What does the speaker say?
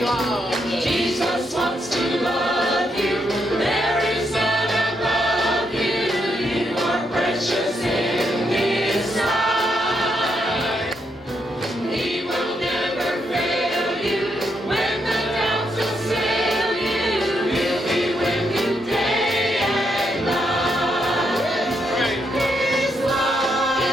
Jesus. Jesus